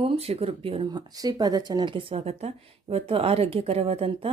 ಓಂ ಶ್ರೀ ಗುರುಭ್ಯೋ ನಮಃ. ಶ್ರೀಪಾದ ಚಾನಲ್ಗೆ ಸ್ವಾಗತ. ಇವತ್ತು ಆರೋಗ್ಯಕರವಾದಂಥ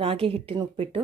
ರಾಗಿ ಹಿಟ್ಟಿನ ಉಪ್ಪಿಟ್ಟು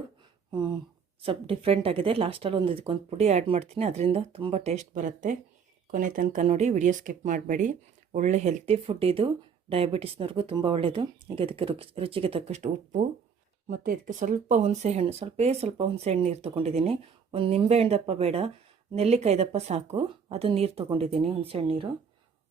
ಸ್ವಲ್ಪ ಡಿಫ್ರೆಂಟ್ ಆಗಿದೆ. ಲಾಸ್ಟಲ್ಲಿ ಒಂದು ಇದಕ್ಕೊಂದು ಪುಡಿ ಆ್ಯಡ್ ಮಾಡ್ತೀನಿ. ಅದರಿಂದ ತುಂಬ ಟೇಸ್ಟ್ ಬರುತ್ತೆ. ಕೊನೆ ತನಕ ನೋಡಿ ವಿಡಿಯೋ ಸ್ಕಿಪ್ ಮಾಡಬೇಡಿ. ಒಳ್ಳೆ ಹೆಲ್ತಿ ಫುಡ್ ಇದು. ಡಯಾಬಿಟಿಸ್ನವ್ರಿಗೂ ತುಂಬ ಒಳ್ಳೆಯದು ಈಗ ಇದಕ್ಕೆ ರುಚಿ, ರುಚಿಗೆ ತಕ್ಕಷ್ಟು ಉಪ್ಪು, ಮತ್ತು ಇದಕ್ಕೆ ಸ್ವಲ್ಪ ಹುಣಸೆ ಹಣ್ಣು, ಸ್ವಲ್ಪೇ ಸ್ವಲ್ಪ ಹುಣಸೆ ಹಣ್ಣು ನೀರು ತೊಗೊಂಡಿದ್ದೀನಿ. ಒಂದು ನಿಂಬೆಹಣ್ಣು ದಪ್ಪ ಬೇಡ. ನೆಲ್ಲಿಕಾಯಿ ದಪ್ಪ ಸಾಕು. ಅದು ನೀರು ತೊಗೊಂಡಿದ್ದೀನಿ, ಹುಣಸೆ ಹಣ್ಣು ನೀರು.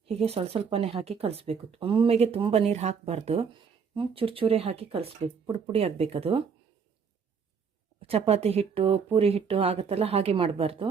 ಹೀಗೆ ಸ್ವಲ್ಪ ಸ್ವಲ್ಪನೇ ಹಾಕಿ ಕಲಿಸ್ಬೇಕು. ಒಮ್ಮೆಗೆ ತುಂಬ ನೀರು ಹಾಕಬಾರ್ದು. ಚೂರು ಹಾಕಿ ಕಲಿಸ್ಬೇಕು. ಪುಡಿ ಪುಡಿ ಆಗಬೇಕದು. ಚಪಾತಿ ಹಿಟ್ಟು, ಪೂರಿ ಹಿಟ್ಟು ಆಗುತ್ತಲ್ಲ ಹಾಗೆ ಮಾಡಬಾರ್ದು.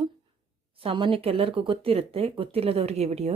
ಸಾಮಾನ್ಯಕ್ಕೆ ಎಲ್ಲರಿಗೂ ಗೊತ್ತಿರುತ್ತೆ. ಗೊತ್ತಿಲ್ಲದವ್ರಿಗೆ ವಿಡಿಯೋ.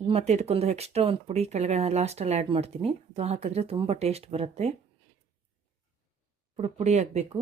ಮತ್ತು ಇದಕ್ಕೊಂದು ಎಕ್ಸ್ಟ್ರಾ ಒಂದು ಪುಡಿ ಕೆಳಗಡೆ ಲಾಸ್ಟಲ್ಲಿ ಆ್ಯಡ್ ಮಾಡ್ತೀನಿ. ಅದು ಹಾಕಿದ್ರೆ ತುಂಬ ಟೇಸ್ಟ್ ಬರುತ್ತೆ. ಪುಡಿ ಪುಡಿ ಆಗಬೇಕು.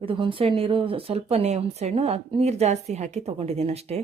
ಇದು ಹುಣಸೆಹಣ್ಣು ನೀರು ಸ್ವಲ್ಪನೇ ಹುಣಸೆಹಣ್ಣು ನೀರು ಜಾಸ್ತಿ ಹಾಕಿ ತೊಗೊಂಡಿದ್ದೀನಿ ಅಷ್ಟೇ.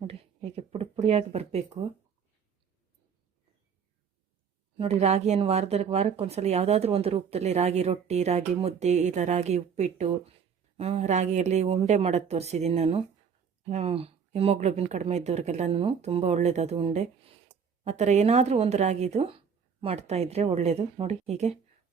ನೋಡಿ. ಹೀಗೆ ಪುಡಿ ಪುಡಿಯಾಗಿ ಬರಬೇಕು. ನೋಡಿ, ರಾಗಿಯನ್ನು ವಾರದಲ್ಲಿ ವಾರಕ್ಕೊಂದ್ಸಲ ಯಾವುದಾದ್ರೂ ಒಂದು ರೂಪದಲ್ಲಿ ರಾಗಿ ರೊಟ್ಟಿ, ರಾಗಿ ಮುದ್ದೆ, ಇಲ್ಲ ರಾಗಿ ಉಪ್ಪಿಟ್ಟು ರಾಗಿಯಲ್ಲಿ ಉಂಡೆ ಮಾಡೋದು ತೋರಿಸಿದ್ದೀನಿ ನಾನು. ಹಿಮೋಗ್ಲೋಬಿನ್ ಕಡಿಮೆ ಇದ್ದವ್ರಿಗೆಲ್ಲನೂ ತುಂಬ ಒಳ್ಳೇದು ಅದು ಉಂಡೆ. ಆ ಥರ ಏನಾದರೂ ಒಂದು ರಾಗಿದು ಮಾಡ್ತಾಯಿದ್ರೆ ಒಳ್ಳೆಯದು ನೋಡಿ, ಹೀಗೆ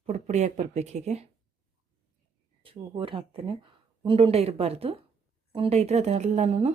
ಪುಡಿ ಪುಡಿಯಾಗಿ ಬರಬೇಕು ಹೀಗೆ. ಚೂರು ಹಾಕ್ತೇನೆ. ಉಂಡುಂಡೆ ಇರಬಾರ್ದು. ಉಂಡೆ ಇದ್ದರೆ ಅದನ್ನೆಲ್ಲನೂ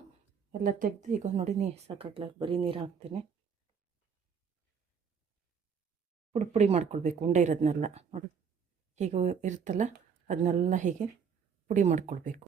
ಎಲ್ಲ ತೆಗೆದು ಈಗ ನೋಡಿ ನೀರು ಸಾಕಾಗ್ಲಾಗ ಬರೀ ನೀರು ಹಾಕ್ತೀನಿ. ಪುಡಿ ಪುಡಿ ಮಾಡ್ಕೊಳ್ಬೇಕು, ಉಂಡೆ ಇರೋದನ್ನೆಲ್ಲ ನೋಡಿ, ಹೀಗೆ ಇರುತ್ತಲ್ಲ ಅದನ್ನೆಲ್ಲ ಹೀಗೆ ಪುಡಿ ಮಾಡ್ಕೊಳ್ಬೇಕು.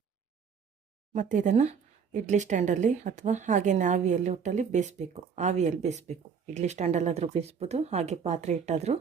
ಮತ್ತು ಇದನ್ನು ಇಡ್ಲಿ ಸ್ಟ್ಯಾಂಡಲ್ಲಿ ಅಥವಾ ಹಾಗೆ ಆವಿಯಲ್ಲಿ ಒಟ್ಟಲ್ಲಿ ಬೇಯಿಸ್ಬೇಕು. ಆವಿಯಲ್ಲಿ ಬೇಯಿಸ್ಬೇಕು. ಇಡ್ಲಿ ಸ್ಟ್ಯಾಂಡಲ್ಲಾದರೂ ಬೇಯಿಸ್ಬೋದು, ಹಾಗೆ ಪಾತ್ರೆ ಇಟ್ಟಾದರೂ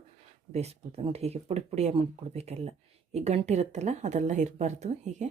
ಬೇಯಿಸ್ಬೋದು. ನೋಡಿ, ಹೀಗೆ ಪುಡಿ ಪುಡಿಯಾಗಿ ಮಾಡ್ಕೊಳ್ಬೇಕೆಲ್ಲ. ಈ ಗಂಟಿರುತ್ತಲ್ಲ, ಅದೆಲ್ಲ ಇರಬಾರ್ದು. ಹೀಗೆ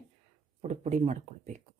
ಪುಡಿ ಪುಡಿ ಮಾಡ್ಕೊಳ್ಬೇಕು.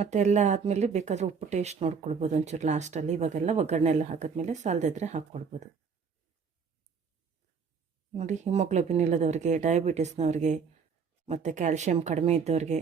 ಮತ್ತು ಎಲ್ಲ ಆದಮೇಲೆ ಬೇಕಾದರೆ ಉಪ್ಪು ಟೇಸ್ಟ್ ನೋಡ್ಕೊಳ್ಬೋದು ಒಂಚೂರು ಲಾಸ್ಟಲ್ಲಿ ಇವಾಗೆಲ್ಲ ಒಗ್ಗರಣೆ ಎಲ್ಲ ಹಾಕಿದ್ಮೇಲೆ ಸಾಲದಿದ್ರೆ ಹಾಕ್ಕೊಳ್ಬೋದು. ನೋಡಿ ಹಿಮೋಗ್ಲೋಬಿನ್ ಇಲ್ಲದವ್ರಿಗೆ ಡಯಾಬಿಟಿಸ್ನವ್ರಿಗೆ ಮತ್ತು ಕ್ಯಾಲ್ಶಿಯಂ ಕಡಿಮೆ ಇದ್ದವ್ರಿಗೆ,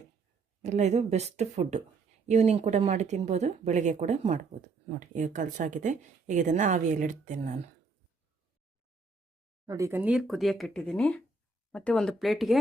ಎಲ್ಲ ಇದು ಬೆಸ್ಟ್ ಫುಡ್ಡು ಈವ್ನಿಂಗ್ ಕೂಡ ಮಾಡಿ ತಿನ್ಬೋದು, ಬೆಳಗ್ಗೆ ಕೂಡ ಮಾಡ್ಬೋದು. ನೋಡಿ, ಈಗ ಕಲಸಾಗಿದೆ. ಈಗ ಇದನ್ನು ಆವಿಯಲ್ಲಿ ಇಡ್ತೇನೆ ನಾನು. ನೋಡಿ, ಈಗ ನೀರು ಕುದಿಯೋಕೆ ಇಟ್ಟಿದ್ದೀನಿ. ಮತ್ತು ಒಂದು ಪ್ಲೇಟಿಗೆ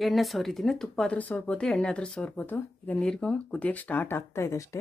ಎಣ್ಣೆ ಸೋರಿದ್ದೀನಿ ತುಪ್ಪ ಆದರೂ ಸೋರ್ಬೋದು ಎಣ್ಣೆ ಆದರೂ ಸೋರ್ಬೋದು. ಈಗ ನೀರಿಗೂ ಕುದಿಯೋಕ್ಕೆ ಸ್ಟಾರ್ಟ್ ಆಗ್ತಾ ಇದೆ ಅಷ್ಟೇ.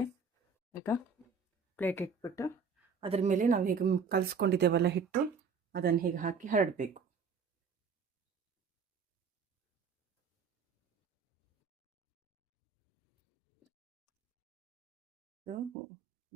ಈಗ ಪ್ಲೇಟ್ ಇಟ್ಬಿಟ್ಟು ಅದ್ರ ಮೇಲೆ ನಾವು ಈಗ ಕಲಿಸ್ಕೊಂಡಿದ್ದೇವಲ್ಲ ಹಿಟ್ಟು, ಅದನ್ನು ಹೀಗೆ ಹಾಕಿ ಹರಡಬೇಕು.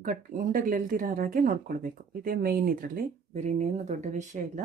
ಗಟ್ ಉಂಡಗಳೆಲ್ದಿರೋ ಹಾಗೆ ನೋಡ್ಕೊಳ್ಬೇಕು. ಇದೇ ಮೇಯ್ನ್ ಇದರಲ್ಲಿ, ಬೇರೆ ಇನ್ನೇನು ದೊಡ್ಡ ವಿಷಯ ಇಲ್ಲ.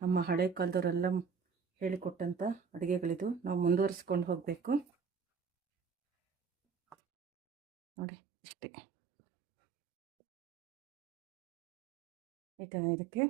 ನಮ್ಮ ಹಳೆ ಕಾಲದವರೆಲ್ಲ ಹೇಳಿಕೊಟ್ಟಂಥ ಅಡುಗೆಗಳಿದು ನಾವು ಮುಂದುವರಿಸ್ಕೊಂಡು ಹೋಗಬೇಕು. ನೋಡಿ, ಇಷ್ಟೇ. ಈಗ ಇದಕ್ಕೆ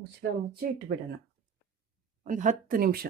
ಮುಚ್ಚಳ ಮುಚ್ಚಿ ಇಟ್ಬಿಡೋಣ. ಒಂದು ಹತ್ತು ನಿಮಿಷ.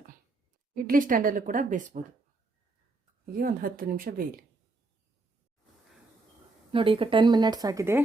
ಇಡ್ಲಿ ಸ್ಟ್ಯಾಂಡಲ್ಲೂ ಕೂಡ ಬೇಯಿಸ್ಬೋದು. ಈಗ ಒಂದು ಹತ್ತು ನಿಮಿಷ ಬೇಯಲಿ. ನೋಡಿ, ಈಗ ಟೆನ್ ಮಿನಿಟ್ಸ್ ಆಗಿದೆ.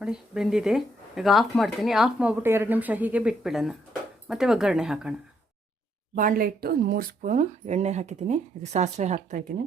ನೋಡಿ, ಬೆಂದಿದೆ. ಈಗ ಆಫ್ ಮಾಡ್ತೀನಿ. ಆಫ್ ಮಾಡಿಬಿಟ್ಟು ಎರಡು ನಿಮಿಷ ಹೀಗೆ ಬಿಟ್ಬಿಡೋಣ. ಮತ್ತು ಒಗ್ಗರಣೆ ಹಾಕೋಣ. ಬಾಣಲೆ ಇಟ್ಟು ಮೂರು ಸ್ಪೂನು ಎಣ್ಣೆ ಹಾಕಿದ್ದೀನಿ. ಇದು ಸಾಸಿವೆ ಹಾಕ್ತಾಯಿದ್ದೀನಿ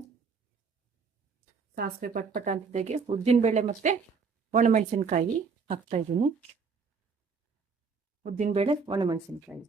ಸಾಸಿವೆ ಪಟ್ಪಟ ಅಂತಿದ್ದಾಗೆ ಉದ್ದಿನಬೇಳೆ ಮತ್ತು ಒಣಮೆಣಸಿನ್ಕಾಯಿ ಹಾಕ್ತಾಯಿದ್ದೀನಿ ಉದ್ದಿನಬೇಳೆ ಒಣಮೆಣಸಿನ್ಕಾಯಿ.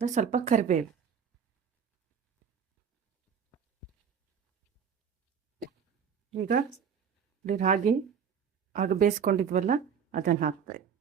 ಸ್ವಲ್ಪ ಕರಿಬೇವು. ಈಗ ರಾಗಿ ಆಗ ಬೇಯಿಸ್ಕೊಂಡಿದ್ವಲ್ಲ, ಅದನ್ನು ಹಾಕ್ತಾಯಿದ್ದೀನಿ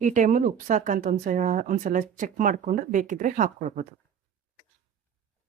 ಈ ಟೈಮಲ್ಲಿ ಉಪ್ಪು ಸಾಕಂತ ಒಂದ್ಸಲ ಒಂದ್ಸಲ ಚೆಕ್ ಮಾಡಿಕೊಂಡು ಬೇಕಿದ್ರೆ ಹಾಕ್ಕೊಳ್ಬೋದು.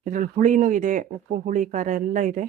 ಇದರಲ್ಲಿ ಹುಳಿನೂ ಇದೆ, ಉಪ್ಪು, ಹುಳಿ, ಖಾರ ಎಲ್ಲ ಇದೆ.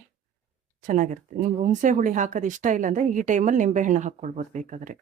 ಚೆನ್ನಾಗಿರುತ್ತೆ. ನಿಮ್ಗೆ ಹುಣಸೆ ಹುಳಿ ಹಾಕೋದು ಇಷ್ಟ ಇಲ್ಲ ಅಂದರೆ ಈ ಟೈಮಲ್ಲಿ ನಿಂಬೆಹಣ್ಣು ಹಾಕ್ಕೊಳ್ಬೋದು ಬೇಕಾದರೆ.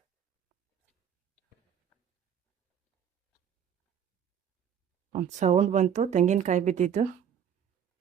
ಒಂದು ಸೌಂಡ್ ಬಂತು, ತೆಂಗಿನಕಾಯಿ ಬಿದ್ದಿದ್ದು.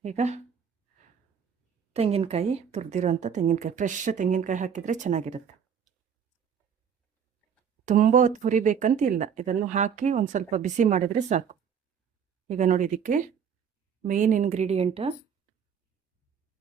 ಈಗ ತೆಂಗಿನಕಾಯಿ ತುರಿದಿರೋಂಥ ತೆಂಗಿನಕಾಯಿ ಫ್ರೆಶ್ ತೆಂಗಿನಕಾಯಿ ಹಾಕಿದರೆ ಚೆನ್ನಾಗಿರುತ್ತೆ. ತುಂಬ ಹೊತ್ತು ಹುರಿಬೇಕಂತ ಇಲ್ಲ. ಇದನ್ನು ಹಾಕಿ ಒಂದು ಸ್ವಲ್ಪ ಬಿಸಿ ಮಾಡಿದರೆ ಸಾಕು. ಈಗ ನೋಡಿ ಇದಕ್ಕೆ ಮೇನ್ ಇಂಗ್ರೀಡಿಯೆಂಟ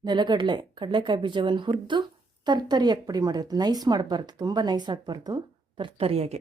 ನೆಲಗಡಲೆ, ಕಡಲೆಕಾಯಿ ಬೀಜವನ್ನು ಹುರಿದು ತರ್ತರಿಯಾಗಿ ಪುಡಿ ಮಾಡಿರುತ್ತೆ. ನೈಸ್ ಮಾಡಬಾರ್ದು, ತುಂಬ ನೈಸ್ ಆಗಬಾರ್ದು ತರ್ತರಿಯಾಗೆ.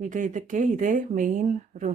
ಈಗ ಇದಕ್ಕೆ ಇದೇ ಮೇಯ್ನ್ ರು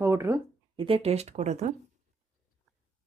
ಪೌಡ್ರು, ಇದೇ ಟೇಸ್ಟ್ ಕೊಡೋದು.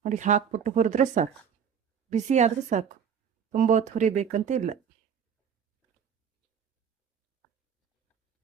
ನೋಡಿ ಹಾಕ್ಬಿಟ್ಟು ಹುರಿದ್ರೆ ಸಾಕು. ಬಿಸಿ ಆದರೆ ಸಾಕು. ತುಂಬ ಹೊತ್ತು ಹುರಿಬೇಕಂತ ಇಲ್ಲ.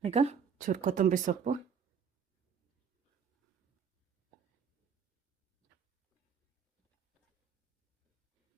ಈಗ ಚೂರು ಕೊತ್ತಂಬರಿ ಸೊಪ್ಪು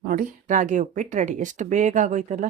ನೋಡಿ, ರಾಗಿ ಉಪ್ಪಿಟ್ಟು ರೆಡಿ ಎಷ್ಟು ಬೇಗ ಆಗೋಯ್ತಲ್ಲ?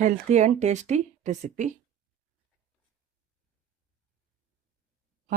Healthy and tasty recipe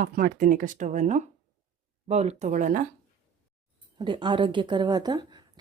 off ಮಾಡ್ತೀನಿ ಈಗ ಸ್ಟವನ್ನು ಬೌಲ್ಗೆ ತೊಗೊಳ್ಳೋಣ. ನೋಡಿ, ಆರೋಗ್ಯಕರವಾದ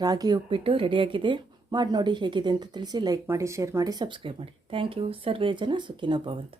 ರಾಗಿ ಉಪ್ಪಿಟ್ಟು ರೆಡಿಯಾಗಿದೆ ಮಾಡಿ ನೋಡಿ ಹೇಗಿದೆ ಅಂತ ತಿಳಿಸಿ ಲೈಕ್ ಮಾಡಿ ಶೇರ್ ಮಾಡಿ ಸಬ್ಸ್ಕ್ರೈಬ್ ಮಾಡಿ. ಥ್ಯಾಂಕ್ ಯು ಸರ್ವೇ ಜನ ಸುಖಿನೋ ಭವಂತು